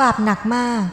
บาปหนักมาก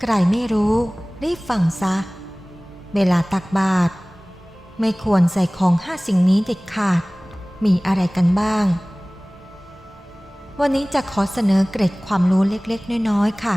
ใครไม่รู้รีบฟังซะ เวลาตักบาตรไม่ควรใส่ของห้าสิ่งนี้เด็ดขาด มีอะไรกันบ้าง วันนี้จะขอเสนอเกร็ดความรู้เล็กๆ น้อยๆ ค่ะ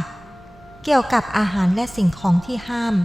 เกี่ยวกับอาหารและสิ่งของที่ห้าม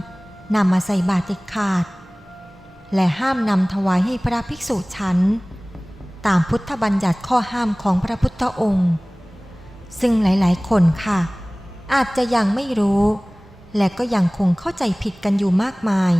นำมาใส่บาตรเด็ดขาด และห้ามนำถวายให้พระภิกษุฉัน ตามพุทธบัญญัติข้อห้ามของพระพุทธองค์ ซึ่งหลายๆ คนค่ะ อาจจะยังไม่รู้ และก็ยังคงเข้าใจผิดกันอยู่มากมาย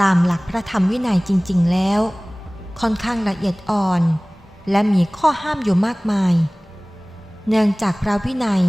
ตามหลักพระธรรมวินัยจริง ๆ แล้ว ค่อนข้างละเอียดอ่อน และมีข้อห้ามอยู่มากมาย เนื่องจากพระวินัย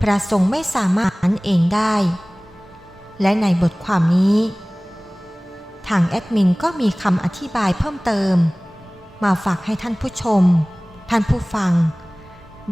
พระสงฆ์ไม่สามารถอ่านเองได้ และในบทความนี้ ทางแอดมินก็มีคำอธิบายเพิ่มเติม มาฝากให้ท่านผู้ชม ท่านผู้ฟัง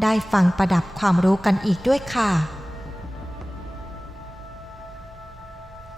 ได้ฟังประดับความรู้กันอีกด้วยค่ะ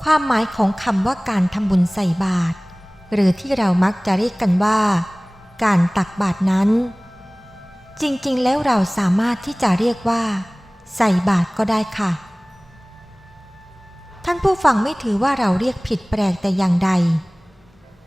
ความหมายของคำว่าการทำบุญใส่บาตรหรือที่เรามักจะเรียกกันว่า การตักบาตรนั้น จริงๆ แล้วเราสามารถที่จะเรียกว่า ใส่บาตรก็ได้ค่ะ ท่านผู้ฟังไม่ถือว่าเราเรียกผิดแปลกแต่อย่างใด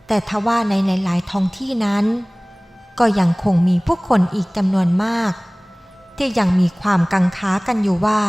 แต่ทว่าในหลายๆท้องที่นั้น ก็ยังคงมีผู้คนอีกจำนวนมาก ที่ยังมีความกังขากันอยู่ว่า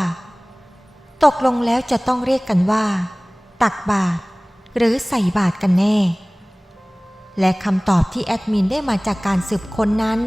ตกลงแล้วจะต้องเรียกกันว่า ตักบาตรหรือใส่บาตรกันแน่ และคำตอบที่แอดมินได้มาจากการสืบค้นนั้น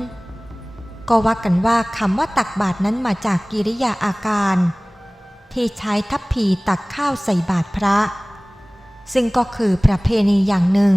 ก็ว่ากันว่าคำว่าตักบาตรนั้นมาจากกิริยาอาการ ที่ใช้ทัพพีตักข้าวใส่บาตรพระ ซึ่งก็คือประเพณีอย่างหนึ่ง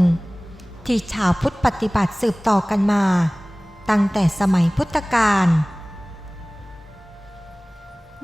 ที่ชาวพุทธปฏิบัติสืบต่อกันมา ตั้งแต่สมัยพุทธกาล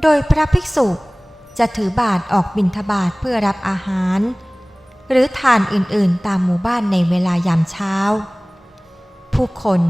โดยพระภิกษุจะถือบาตรออกบิณฑบาตเพื่อรับอาหาร หรือทานอื่นๆตามหมู่บ้านในเวลายามเช้า ผู้คน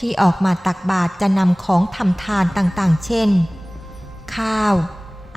ที่ออกมาตักบาตรจะนำของทำทานต่างๆ เช่น ข้าว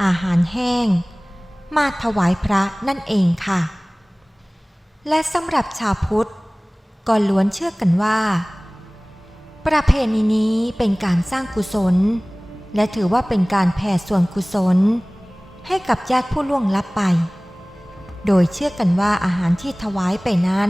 อาหารแห้ง มาถวายพระนั่นเองค่ะ และสำหรับชาวพุทธก็ล้วนเชื่อกันว่า ประเพณีนี้เป็นการสร้างกุศล และถือว่าเป็นการแผ่ส่วนกุศล ให้กับญาติผู้ล่วงลับไป โดยเชื่อกันว่าอาหารที่ถวายไปนั้น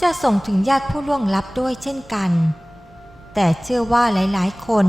จะส่งถึงญาติผู้ล่วงลับด้วยเช่นกัน แต่เชื่อว่าหลายๆ คน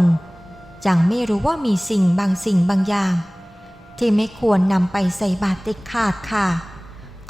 ยังไม่รู้ว่ามีสิ่งบางสิ่งบางอย่าง ที่ไม่ควรนำไปใส่บาตรเด็ดขาดค่ะ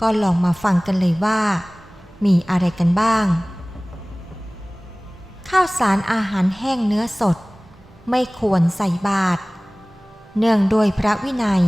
ก็ลองมาฟังกันเลยว่า มีอะไรกันบ้าง ข้าวสารอาหารแห้งเนื้อสด ไม่ควรใส่บาตรเนื่องโดยพระวินัย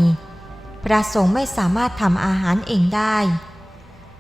พระสงฆ์ไม่สามารถทำอาหารเองได้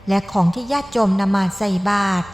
และของที่ญาติโยมนำมาใส่บาตร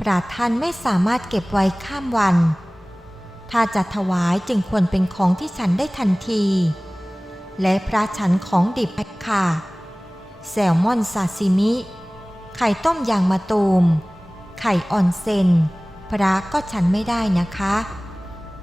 พระท่านไม่สามารถเก็บไว้ข้ามวัน ถ้าจะถวายจึงควรเป็นของที่ฉันได้ทันที และพระฉันของดิบค่ะ แซลมอนซาซิมิ ไข่ต้มยางมะตูม ไข่ออนเซน พระก็ฉันไม่ได้นะคะ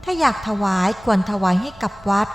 ถ้าอยากถวายควรถวายให้กับวัด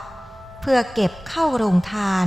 เพื่อเก็บเข้าโรงทาน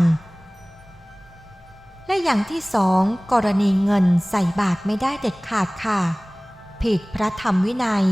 และอย่างที่สองกรณีเงินใส่บาตรไม่ได้เด็ดขาดค่ะ ผิดพระธรรมวินัย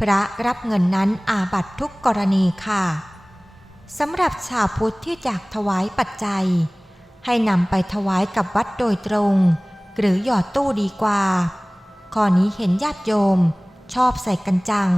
พระรับเงินนั้นอาบัตทุกกรณีค่ะสำหรับชาวพุทธที่อยากถวายปัจจัย ให้นำไปถวายกับวัดโดยตรง หรือหยอดตู้ดีกว่า ข้อนี้เห็นญาติโยมชอบใส่กันจัง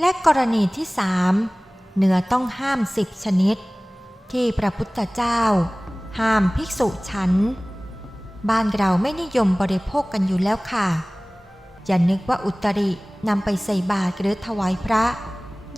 และกรณีที่สามเนื้อต้องห้ามสิบชนิด ที่พระพุทธเจ้า ห้ามภิกษุฉัน บ้านเราไม่นิยมบริโภคกันอยู่แล้วค่ะ อย่านึกว่าอุตรินำไปใส่บาตรหรือถวายพระ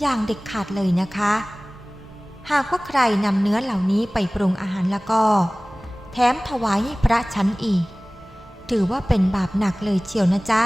อย่างเด็ดขาดเลยนะคะ หากว่าใครนำเนื้อเหล่านี้ไปปรุงอาหารแล้วก็ แถมถวายให้พระชันอีก ถือว่าเป็นบาปหนักเลยเชียวนะจ๊ะ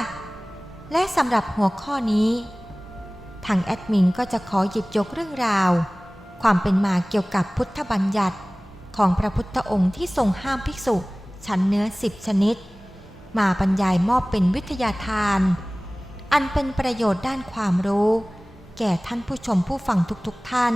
และสำหรับหัวข้อนี้ ทางแอดมินก็จะขอหยิบยกเรื่องราว ความเป็นมาเกี่ยวกับพุทธบัญญัติ ของพระพุทธองค์ที่ทรงห้ามภิกษุชั้นเนื้อสิบชนิด มาบรรยายมอบเป็นวิทยาทาน อันเป็นประโยชน์ด้านความรู้ แก่ท่านผู้ชมผู้ฟังทุกๆทท่าน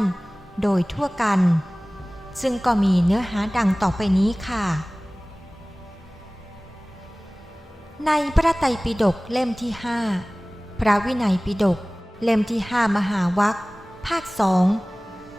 โดยทั่วกัน ซึ่งก็มีเนื้อหาดังต่อไปนี้ค่ะ ในพระไตรปิฎกเล่มที่ห้าพระวินัยปิฎก เล่มที่ห้ามหาวัคภาคสอง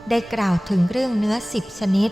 ได้กล่าวถึงเรื่องเนื้อสิบชนิด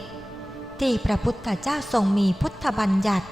ที่พระพุทธเจ้าทรงมีพุทธบัญญัติ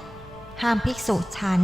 ห้ามภิกษุฉัน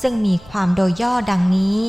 ซึ่งมีความโดยย่อดังนี้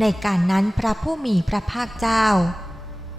ในการนั้นพระผู้มีพระภาคเจ้า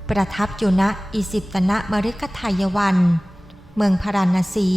ประทับอยู่ณอิสิปตนะมฤคทายวัน เมืองพาราณสี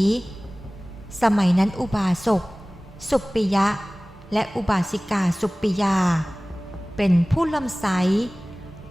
สมัยนั้นอุบาสก สุปปิยะ และอุบาสิกาสุปปิยา เป็นผู้ลำใส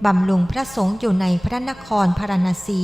บำรุงพระสงฆ์อยู่ในพระนครพาราณสี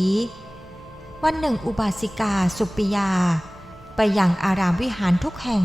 วันหนึ่งอุบาสิกาสุปปิยา ไปยังอารามวิหารทุกแห่ง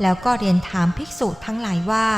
แล้วก็เรียนถามภิกษุทั้งหลายว่า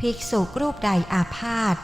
ภิกษุรูปใดอาพาธ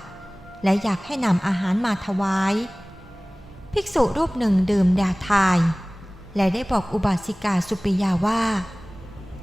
และอยากให้นำอาหารมาถวาย ภิกษุรูปหนึ่งดื่มยาทาย และได้บอกอุบาสิกาสุปิยาว่า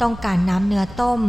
ต้องการน้ำเนื้อต้ม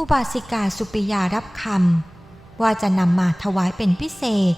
อุบาสิกาสุปิยารับคำว่าจะนำมาถวายเป็นพิเศษ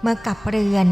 เมื่อกลับเรือน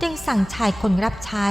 จึงสั่งชายคนรับใช้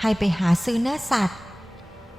ให้ไปหาซื้อเนื้อสัตว์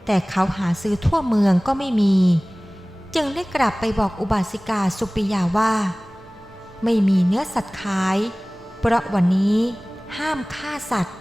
แต่เขาหาซื้อทั่วเมืองก็ไม่มี จึงได้กลับไปบอกอุบาสิกาสุปิยาว่า ไม่มีเนื้อสัตว์ขาย เพราะวันนี้ห้ามฆ่าสัตว์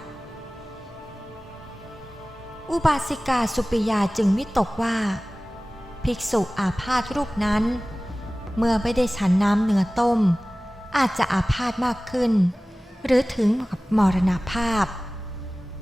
อุบาสิกาสุปิยาจึงวิตกว่า ภิกษุอาพาธรูปนั้น เมื่อไม่ได้ฉันน้ำเนื้อต้ม อาจจะอาพาธมากขึ้น หรือถึงกับมรณภาพ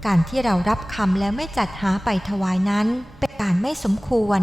การที่เรารับคำแล้วไม่จัดหาไปถวายนั้นเป็นการไม่สมควร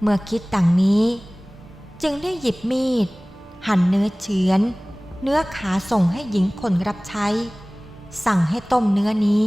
เมื่อคิดดังนี้ จึงได้หยิบมีด หั่นเนื้อเฉือน เนื้อขาส่งให้หญิงคนรับใช้ สั่งให้ต้มเนื้อนี้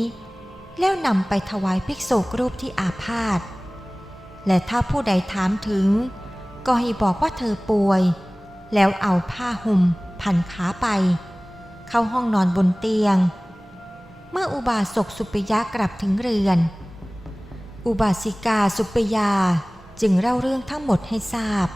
แล้วนำไปถวายภิกษุรูปที่อาพาธ และถ้าผู้ใดถามถึง ก็ให้บอกว่าเธอป่วย แล้วเอาผ้าห่มพันขาไป เข้าห้องนอนบนเตียง เมื่ออุบาสกสุปยะกลับถึงเรือน อุบาสิกาสุปยาจึงเล่าเรื่องทั้งหมดให้ทราบ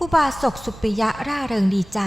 อุบาสกสุปยะร่าเริงดีใจ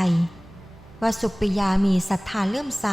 ว่าสุปยามีศรัทธาเลื่อมใส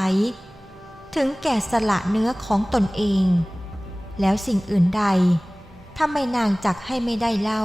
ถึงแก่สละเนื้อของตนเอง แล้วสิ่งอื่นใด ทำไมนางจักให้ไม่ได้เล่า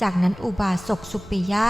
จากนั้นอุบาสกสุปิยะ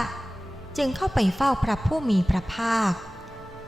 จึงเข้าไปเฝ้าพระผู้มีพระภาค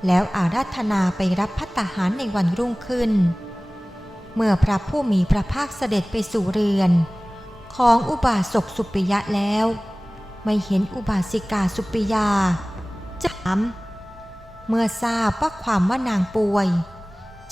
แล้วอาราธนาไปรับพัตตาหารในวันรุ่งขึ้น เมื่อพระผู้มีพระภาคเสด็จไปสู่เรือน ของอุบาสกสุปิยะแล้ว ไม่เห็นอุบาสิกาสุปิยาจามเมื่อทราบว่าความว่านางป่วย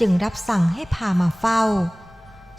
จึงรับสั่งให้พามาเฝ้า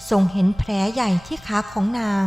ทรงเห็นแผลใหญ่ที่ขาของนาง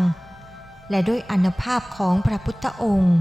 และด้วยอนุภาพของพระพุทธองค์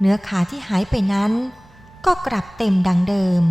เนื้อขาที่หายไปนั้น ก็กลับเต็มดังเดิม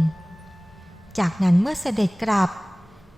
จากนั้นเมื่อเสด็จกลับ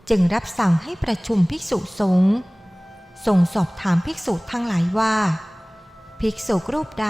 จึงรับสั่งให้ประชุมภิกษุสงฆ์ส่งสอบถามภิกษุทั้งหลายว่า ภิกษุรูปใด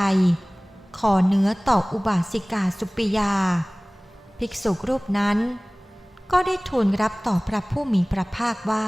ขอเนื้อต่ออุบาสิกาสุปิยา ภิกษุรูปนั้น ก็ได้ทูลรับต่อพระผู้มีพระภาคว่า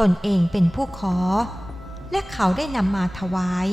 ตนเองเป็นผู้ขอ และเขาได้นำมาถวาย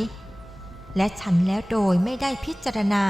และฉันแล้วโดยไม่ได้พิจารณา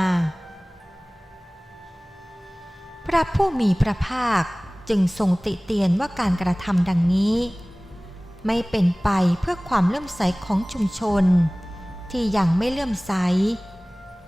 พระผู้มีพระภาคจึงทรงติเตียนว่าการกระทำดังนี้ ไม่เป็นไปเพื่อความเลื่อมใสของชุมชน ที่ยังไม่เลื่อมใส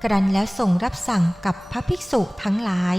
กรันแล้วส่งรับสั่งกับพระภิกษุทั้งหลาย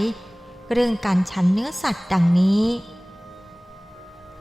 เรื่องการฉันเนื้อสัตว์ดังนี้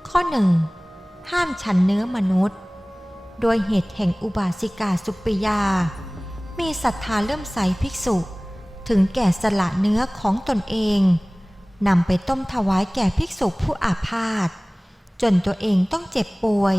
ข้อหนึ่ง ห้ามฉันเนื้อมนุษย์ โดยเหตุแห่งอุบาสิกาสุปิยา มีศรัทธาเลื่อมใสภิกษุ ถึงแก่สละเนื้อของตนเองนำไปต้มถวายแก่ภิกษุผู้อาพาธจนตัวเองต้องเจ็บป่วย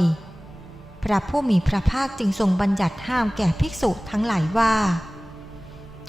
พระผู้มีพระภาคจึงทรงบัญญัติห้ามแก่ภิกษุทั้งหลายว่า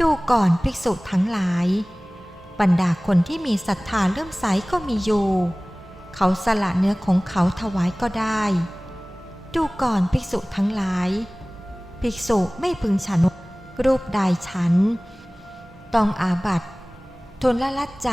ดูก่อนภิกษุทั้งหลาย บรรดาคนที่มีศรัทธาเลื่อมใสก็มีอยู่ เขาสละเนื้อของเขาถวายก็ได้ ดูก่อนภิกษุทั้งหลาย ภิกษุไม่พึงฉันรูปใดฉัน ต้องอาบัตทนละลัดใจ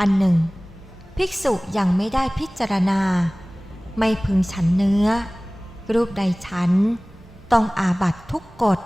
อันหนึ่ง ภิกษุยังไม่ได้พิจารณา ไม่พึงฉันเนื้อ รูปใดฉัน ต้องอาบัตทุกกฎ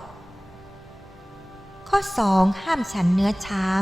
ข้อสองห้ามฉันเนื้อช้าง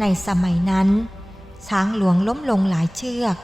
ในสมัยนั้น ช้างหลวงล้มลงหลายเชือก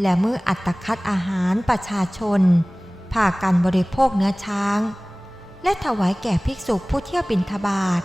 และเมื่ออัตคัดอาหารประชาชนพากันบริโภคเนื้อช้าง และถวายแก่ภิกษุผู้เที่ยวบิณฑบาต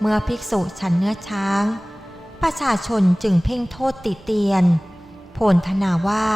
เมื่อภิกษุฉันเนื้อช้าง ประชาชนจึงเพ่งโทษติเตียน โพลธนาว่า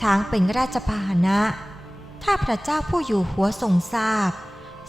ช้างเป็นราชพาหนะ ถ้าพระเจ้าผู้อยู่หัวทรงทราบ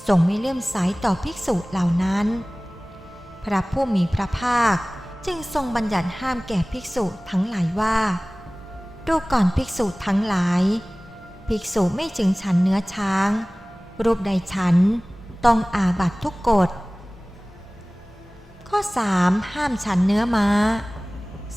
ทรงไม่เลื่อมใสต่อภิกษุเหล่านั้น พระผู้มีพระภาค จึงทรงบัญญัติห้ามแก่ภิกษุทั้งหลายว่า ดูก่อนภิกษุทั้งหลาย ภิกษุไม่จึงฉันเนื้อช้าง รูปใดฉันต้องอาบัตทุกกฎ ข้อ 3. ห้ามฉันเนื้อม้า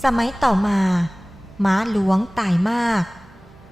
สมัยต่อมา ม้าหลวงตายมาก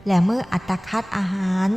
และเมื่ออัตคัดอาหาร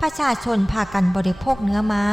ประชาชนพากันบริโภคเนื้อม้า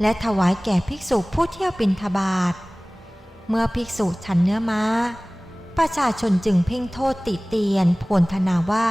และถวายแก่ภิกษุผู้เที่ยวบินทบาท เมื่อภิกษุฉันเนื้อม้า ประชาชนจึงเพ่งโทษติเตียนโพลธนาว่า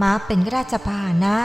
ม้าเป็นราชพาหนะ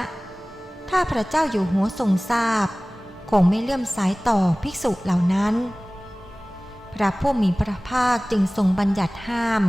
ถ้าพระเจ้าอยู่หัวทรงทราบ คงไม่เลื่อมสายต่อภิกษุเหล่านั้น พระผู้มีพระภาคจึงทรงบัญญัติห้าม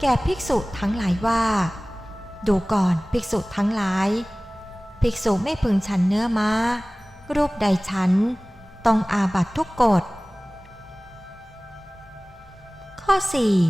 แก่ภิกษุทั้งหลายว่า ดูก่อนภิกษุทั้งหลาย ภิกษุไม่พึงฉันเนื้อม้า รูปใดฉัน ต้องอาบัตทุกกฎ ข้อ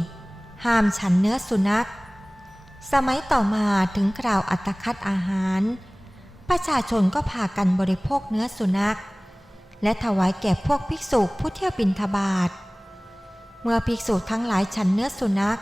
4. ห้ามฉันเนื้อสุนัข สมัยต่อมาถึงคราวอัตคัดอาหาร ประชาชนก็พากันบริโภคเนื้อสุนัข และถวายแก่พวกภิกษุผู้เที่ยวบินทบาท เมื่อภิกษุทั้งหลายฉันเนื้อสุนัข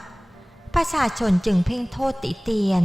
ประชาชนจึงเพ่งโทษติเตียน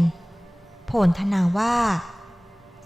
โผลธนาว่า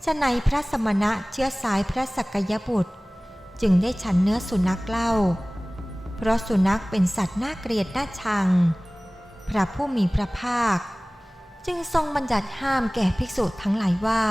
จะในพระสมณะเชื้อสายพระสักยบุตร จึงได้ฉันเนื้อสุนัขเล่า เพราะสุนัขเป็นสัตว์น่าเกลียดน่าชัง พระผู้มีพระภาค จึงทรงบัญญัติห้ามแก่ภิกษุทั้งหลายว่า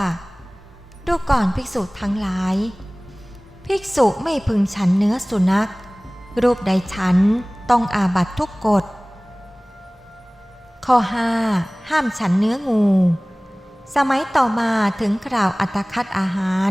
ดูก่อนภิกษุทั้งหลาย ภิกษุไม่พึงฉันเนื้อสุนัข รูปใดฉันต้องอาบัตทุกกฎ ข้อ 5 ห้ามฉันเนื้องู สมัยต่อมาถึงคราวอัตคัดอาหาร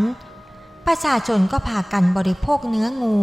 ประชาชนก็พากันบริโภคเนื้องู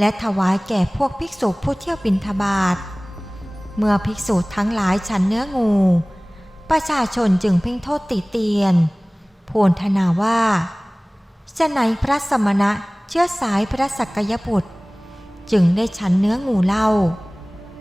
และถวายแก่พวกภิกษุผู้เที่ยวบินทบาท เมื่อภิกษุทั้งหลายฉันเนื้องู ประชาชนจึงเพ่งโทษติเตียนโพลธนาว่าจะไหนพระสมณะเชื้อสายพระสักยบุตร จึงได้ฉันเนื้องูเล่า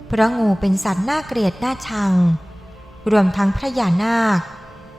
เพราะงูเป็นสัตว์น่าเกลียดน่าชัง รวมทั้งพระยานาค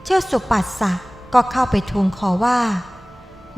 เชื่อสุปัสสะก็เข้าไปทูลขอว่า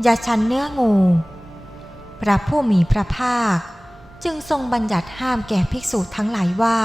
อย่าฉันเนื้องู พระผู้มีพระภาค จึงทรงบัญญัติห้ามแก่ภิกษุทั้งหลายว่า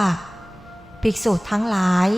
ภิกษุทั้งหลาย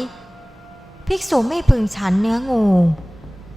ภิกษุไม่พึงฉันเนื้องู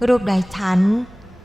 รูปใดฉัน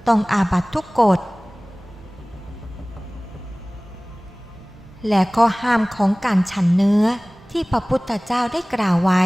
ต้องอาบัตทุกกฎ และข้อห้ามของการฉันเนื้อที่พระพุทธเจ้าได้กล่าวไว้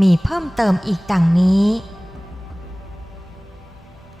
มีเพิ่มเติมอีกดังนี้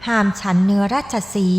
ห้ามฉันเนื้อราชสี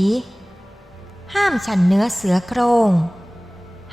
ห้ามฉันเนื้อเสือโครง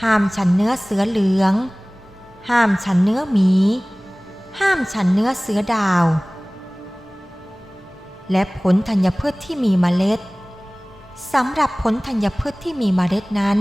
ห้ามฉันเนื้อเสือเหลือง ห้ามฉันเนื้อหมี ห้ามฉันเนื้อเสือดาว และผลธัญพืชที่มีเมล็ดสำหรับผลธัญพืชที่มีเมล็ดนั้น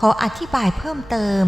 ขออธิบายเพิ่มเติม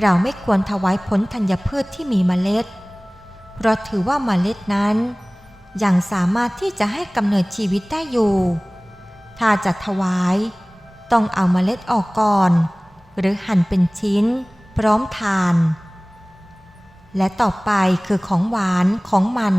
เราไม่ควรถวายผลธัญพืชที่มีเมล็ด เพราะถือว่าเมล็ดนั้น ยังสามารถที่จะให้กำเนิดชีวิตได้อยู่ ถ้าจะถวาย ต้องเอาเมล็ดออกก่อน หรือหั่นเป็นชิ้น พร้อมทาน และต่อไปคือของหวานของมัน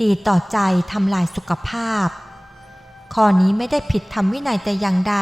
ตีต่อใจทำลายสุขภาพ ข้อนี้ไม่ได้ผิดธรรมวินัยแต่อย่างใด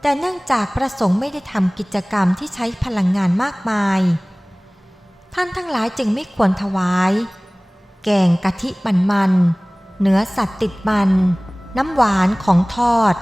แต่เนื่องจากประสงค์ไม่ได้ทำกิจกรรมที่ใช้พลังงานมากมาย ท่านทั้งหลายจึงไม่ควรถวาย แกงกะทิมันมันเนื้อสัตว์ติดมัน น้ำหวานของทอด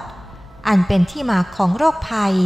อันเป็นที่มาของโรคภัย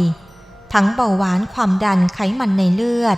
ทั้งเบาหวานความดันไขมันในเลือด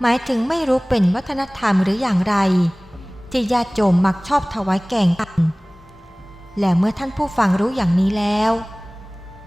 หมายถึงไม่รู้เป็นวัฒนธรรมหรืออย่างไร ที่ญาติโยมมักชอบถวายแกงกัน และเมื่อท่านผู้ฟังรู้อย่างนี้แล้ว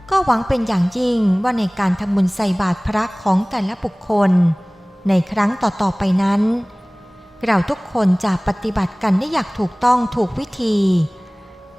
ก็หวังเป็นอย่างยิ่งว่าในการทำบุญใส่บาตรพระของแต่ละบุคคล ในครั้งต่อๆไปนั้นเราทุกคนจะปฏิบัติกันได้อย่างถูกต้องถูกวิธี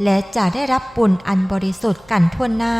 และจะได้รับบุญอันบริสุทธิ์กันทั่วหน้า